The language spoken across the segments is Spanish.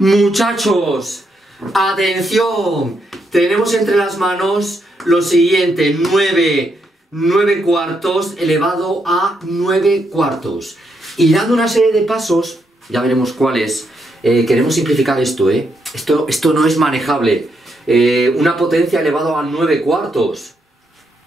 Muchachos, atención, tenemos entre las manos lo siguiente, 9, 9 cuartos elevado a 9 cuartos. Y dando una serie de pasos, ya veremos cuáles, eh, queremos simplificar esto, ¿eh? Esto, esto no es manejable. Eh, una potencia elevado a 9 cuartos.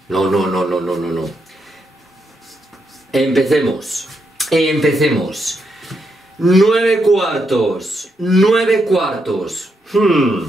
No, no, no, no, no, no, no. Empecemos. Empecemos. 9 cuartos. 9 cuartos. Hmm.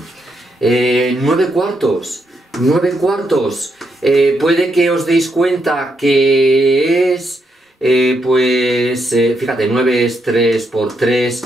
Eh, 9 cuartos. 9 cuartos. Eh, puede que os deis cuenta que es... Eh, pues eh, fíjate, 9 es 3 por 3,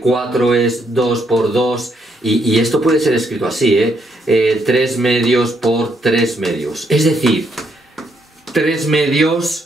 4 es 2 por 2, y, y, esto puede ser escrito así, ¿eh? 3 medios por 3 medios. Es decir, 3 medios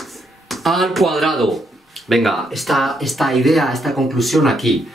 al cuadrado. Venga, esta, esta idea, esta conclusión aquí.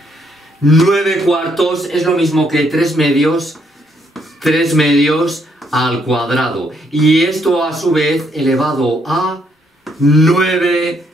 9 cuartos es lo mismo que 3 medios, 3 medios al cuadrado. Y esto a su vez elevado a 9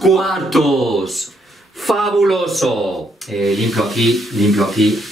cuartos. ¡Fabuloso! Eh, limpio aquí, limpio aquí.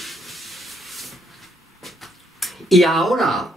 Y ahora,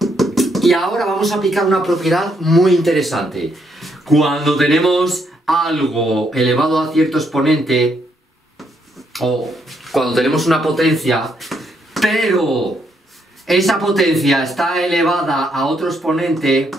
y ahora vamos a aplicar una propiedad muy interesante. Cuando tenemos algo elevado a cierto exponente, o cuando tenemos una potencia, pero esa potencia está elevada a otro exponente,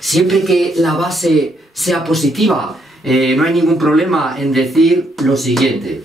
siempre que la base sea positiva, eh, no hay ningún problema en decir lo siguiente.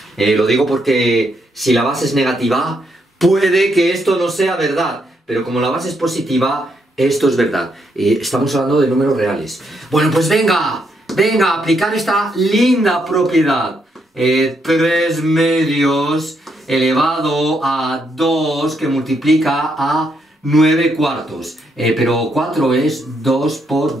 Eh, lo digo porque si la base es negativa, puede que esto no sea verdad, pero como la base es positiva, esto es verdad. Estamos hablando de números reales. Bueno, pues venga, venga, aplicar esta linda propiedad. 3 eh, medios elevado a 2 que multiplica a 9 cuartos. pero 4 es 2 por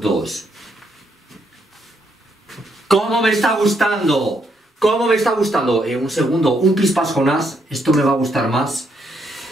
2. ¿Cómo me está gustando? ¿Cómo me está gustando? Eh, un segundo, un pispas con as, esto me va a gustar más.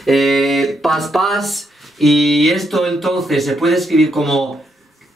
Eh, pas pas, y esto entonces se puede escribir como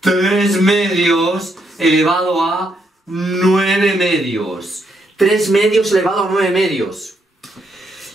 3 medios elevado a 9 medios. 3 medios elevado a 9 medios.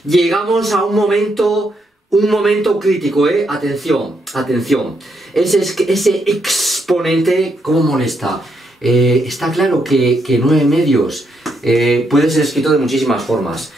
Llegamos a un momento, un momento crítico, ¿eh? Atención, atención. Ese, ese exponente, ¿cómo molesta? Eh, está claro que, que 9 medios eh, puede ser escrito de muchísimas formas.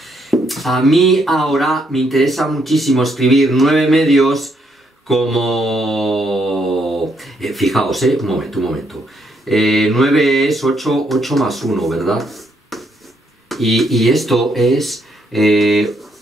A mí ahora me interesa muchísimo escribir 9 medios como... Eh, fijaos, eh, un momento, un momento. 9 es 8, 8 más 1, ¿verdad? Y, y esto es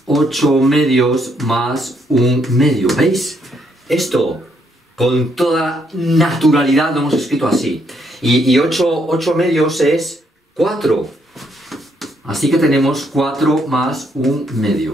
8 medios más un medio, ¿veis? Esto con toda naturalidad lo hemos escrito así. Y, 8, medios es 4. Así que tenemos 4 más un medio.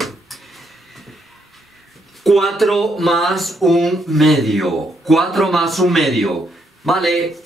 4 más un medio. 4 más un medio. Vale,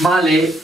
vale,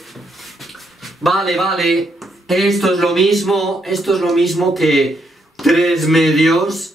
vale, vale. Esto es lo mismo, esto es lo mismo que 3 medios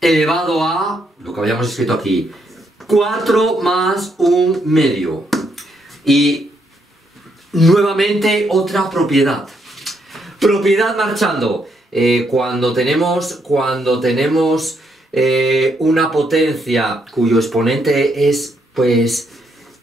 elevado a, lo que habíamos escrito aquí, 4 más un medio. Y nuevamente otra propiedad. Propiedad marchando. Eh, cuando tenemos, cuando tenemos eh, una potencia cuyo exponente es pues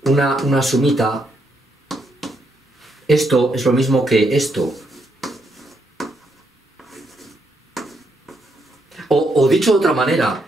una, una sumita, esto es lo mismo que esto. O, dicho de otra manera,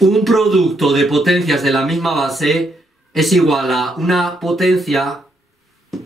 un producto de potencias de la misma base es igual a una potencia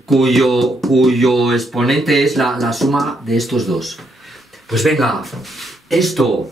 cuyo, cuyo exponente es la, suma de estos dos. Pues venga, esto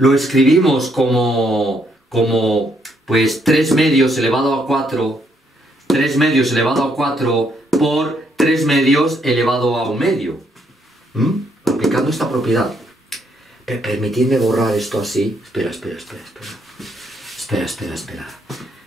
lo escribimos como, como pues 3 medios elevado a 4, 3 medios elevado a 4 por 3 medios elevado a un medio. ¿Mm? Aplicando esta propiedad. Permitidme borrar esto así. Espera, espera, espera, espera. Espera, espera, espera.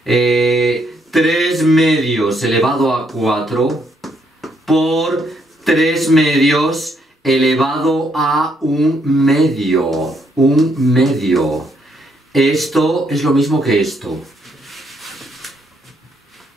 3 eh, medios elevado a 4 por 3 medios elevado a un medio. Un medio. Esto es lo mismo que esto.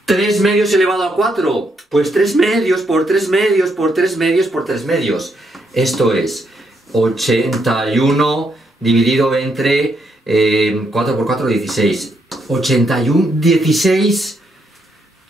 3 medios elevado a 4. Pues 3 medios por 3 medios por 3 medios por 3 medios. Esto es 81 dividido entre 4 por 4, 16. 81, 16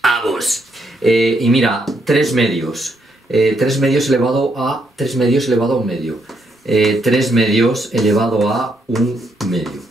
avos. Eh, y mira, 3 medios. 3 eh, medios elevado a 3 medios elevado a un medio. 3 eh, medios elevado a un medio.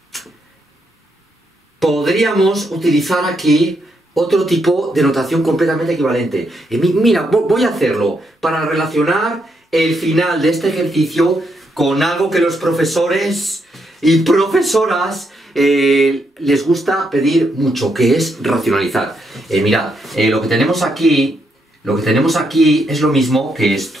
Podríamos utilizar aquí otro tipo de notación completamente equivalente. mira, voy a hacerlo para relacionar el final de este ejercicio con algo que los profesores y profesoras eh, les gusta pedir mucho, que es racionalizar. Eh, mirad, eh, lo que tenemos aquí, lo que tenemos aquí es lo mismo que esto.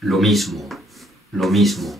Lo mismo, lo mismo.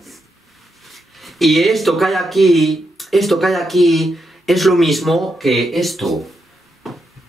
Y esto que hay aquí, esto que hay aquí, es lo mismo que esto.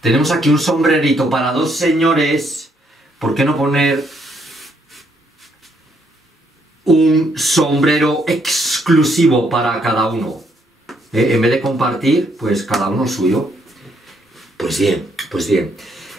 Tenemos aquí un sombrerito para dos señores. ¿Por qué no poner un sombrero exclusivo para cada uno? Eh, en vez de compartir, pues cada uno suyo. Pues bien, pues bien.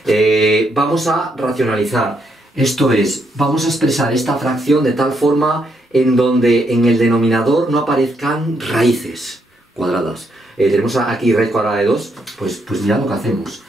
Eh, vamos a racionalizar. Esto es, vamos a expresar esta fracción de tal forma en donde en el denominador no aparezcan raíces cuadradas. Eh, tenemos aquí raíz cuadrada de 2, pues, pues mirad lo que hacemos.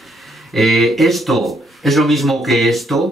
Esto es lo mismo que esto.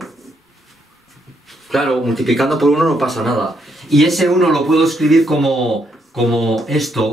Claro, multiplicando por 1 no pasa nada. Y ese 1 lo puedo escribir como, como esto.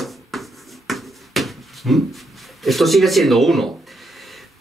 ¿Mm? Esto sigue siendo 1.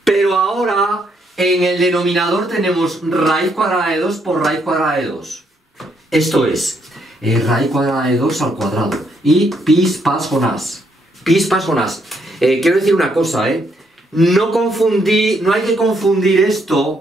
Pero ahora en el denominador tenemos raíz cuadrada de 2 por raíz cuadrada de 2. Esto es eh, raíz cuadrada de 2 al cuadrado. Y pis, pas con as. Pispas con as. Eh, quiero decir una cosa, ¿eh? No confundí, no hay que confundir esto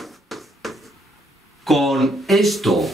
con esto.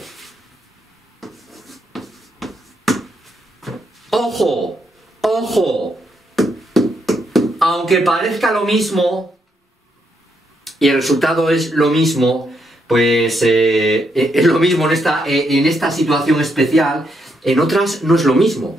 Ojo, ojo. Aunque parezca lo mismo y el resultado es lo mismo, pues eh, eh, es lo mismo en esta, en esta situación especial, en otras no es lo mismo.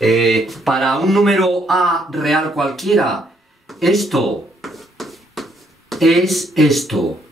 Eh, para un número A real cualquiera, esto es esto.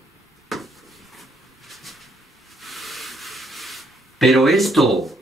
Pero esto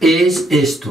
es esto.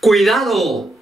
Cuidado,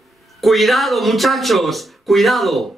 cuidado muchachos, cuidado.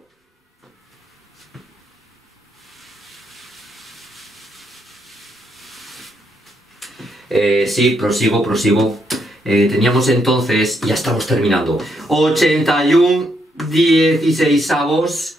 Eh, sí, prosigo, prosigo. Eh, teníamos entonces, ya estamos terminando, 81 16 avos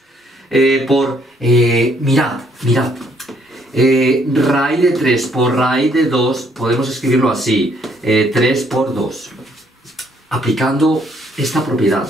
eh, por, mirad, mirad, raíz de 3 por raíz de 2, podemos escribirlo así, 3 por 2, aplicando esta propiedad.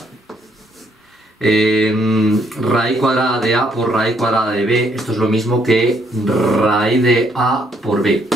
raíz cuadrada de A por raíz cuadrada de B, esto es lo mismo que raíz de A por B.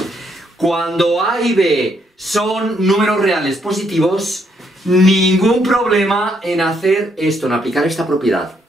Cuando A y B son números reales positivos, ningún problema en hacer esto, en aplicar esta propiedad.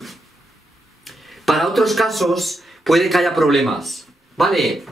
Para otros casos puede que haya problemas, ¿vale?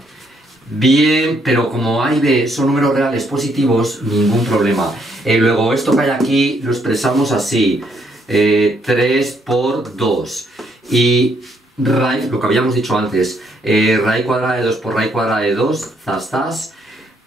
Bien, pero como A y B son números reales positivos, ningún problema. Eh, luego, esto que hay aquí lo expresamos así. 3 eh, por 2. Y raíz, lo que habíamos dicho antes, eh, raíz cuadrada de 2 por raíz cuadrada de 2, zas,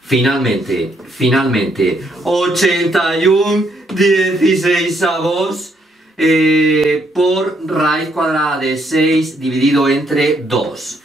Finalmente, finalmente, 81 16 avos eh, por raíz cuadrada de 6 dividido entre 2.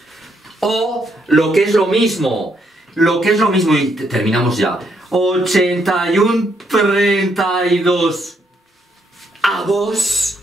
O lo que es lo mismo, lo que es lo mismo, y terminamos ya, 81 32 avos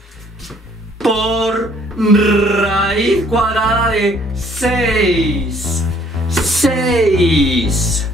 por raíz cuadrada de 6. 6.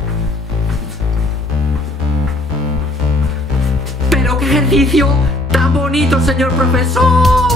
ejercicio tan bonito, señor profesor.